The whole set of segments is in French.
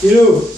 Hello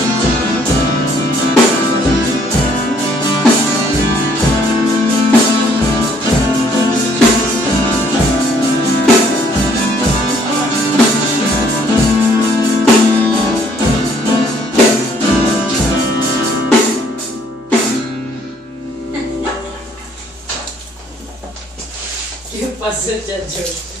que o paciente adianta.